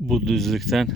Bu düzlükten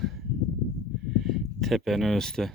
tepenin üstü.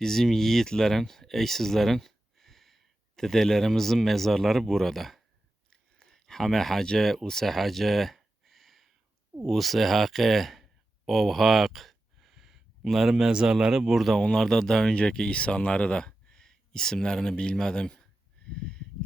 Bizim yiğitlerin, eşsizlerin, dedelerimizin mezarları burada. Hame Hace, Use Hace, Use Hake, Ovhak. Bunların mezarları burada. Onlarda daha önceki insanları da isimlerini bilmedim.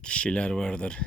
Kişiler vardır.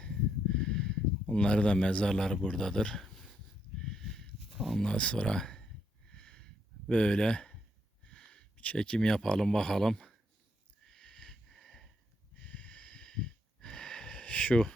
Onları da mezarları buradadır. Ondan sonra böyle çekim yapalım bakalım. Şu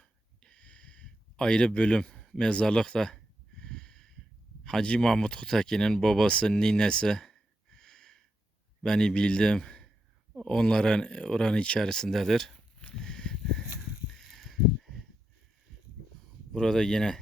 ayrı bölüm mezarlıkta Hacı Mahmut Kutekin'in babası, ninesi beni bildim. Onların oranın içerisindedir. Burada yine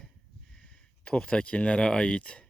Toktekinlere ait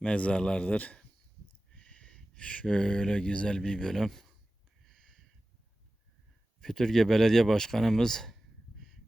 mezarlardır. Şöyle güzel bir bölüm. Fütürge Belediye Başkanımız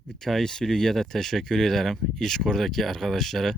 Mikail Sülü'ye de teşekkür ederim. İşkur'daki arkadaşları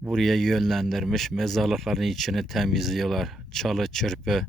buraya yönlendirmiş. Mezarlıkların içini temizliyorlar. Çalı, çırpı,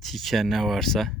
tiken ne varsa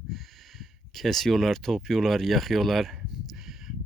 kesiyorlar, topluyorlar, yakıyorlar.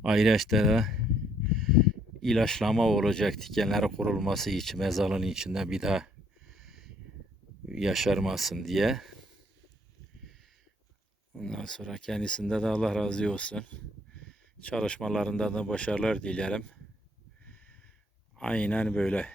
Ayrıca da ilaçlama olacak dikenleri kurulması için mezarlığın içinde bir daha yaşarmasın diye. Ondan sonra kendisinde de Allah razı olsun. Çalışmalarında da başarılar dilerim. Aynen böyle.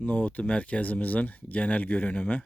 Nohutu merkezimizin genel görünümü.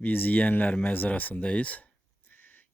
Biz Yiyenler mezrasındayız.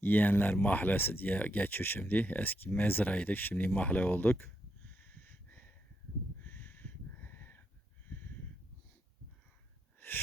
Yiyenler Mahallesi diye geçiyor şimdi. Eski mezraydık, şimdi mahalle olduk.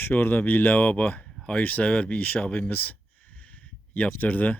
Şurada bir lavabo, hayırsever bir iş abimiz yaptırdı.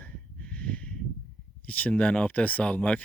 İçinden abdest almak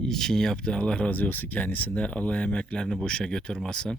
için yaptı. Allah razı olsun kendisine. Allah emeklerini boşa götürmesin.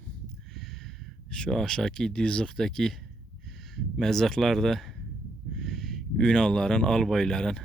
Şu aşağıki düzlükteki mezarlar da Ünalların, albayların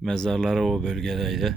mezarları o bölgedeydi.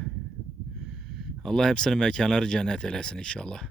Allah hepsinin mekanları cennet eylesin inşallah.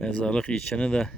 Mezarlık içini de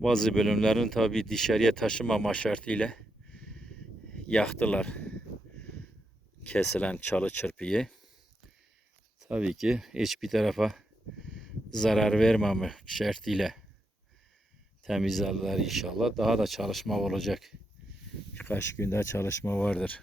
bazı bölümlerin tabi dışarıya taşımama şartıyla yaktılar. Kesilen çalı çırpıyı. Tabii ki hiçbir tarafa zarar vermeme şartıyla temizlerler inşallah. Daha da çalışma olacak. Birkaç günde çalışma vardır.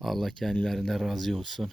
Allah kendilerinden razı olsun.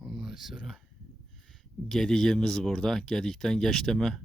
Ondan sonra Gedik'imiz burada. Gedik'ten geçti mi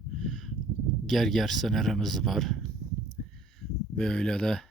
Gerger sınırımız var. Böyle de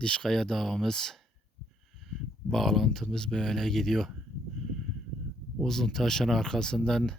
Dişkaya Dağımız bağlantımız böyle gidiyor. Uzun taşın arkasından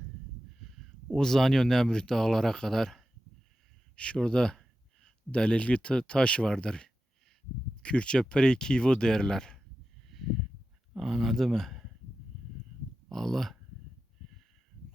uzanıyor Nemrut Dağlara kadar. Şurada delilli ta- taş vardır. Kürtçe Prekivu derler. Anladın mı? Allah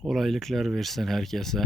kolaylıklar versin herkese.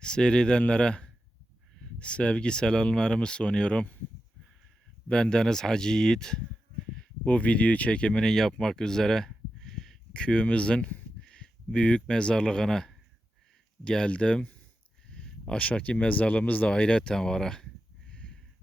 Seyredenlere sevgi selamlarımı sunuyorum. Ben Deniz Hacı Yiğit. Bu video çekimini yapmak üzere köyümüzün büyük mezarlığına geldim. Aşağıki mezarlığımız da ayrıca var.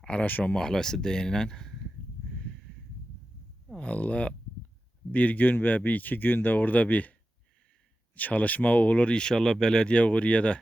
Araşo Mahallesi denilen. Allah bir gün ve bir iki gün de orada bir çalışma olur. İnşallah belediye oraya da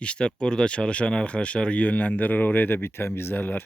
işte orada çalışan arkadaşlar yönlendirir. Oraya da bir temizlerler.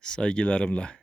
Saygılarımla.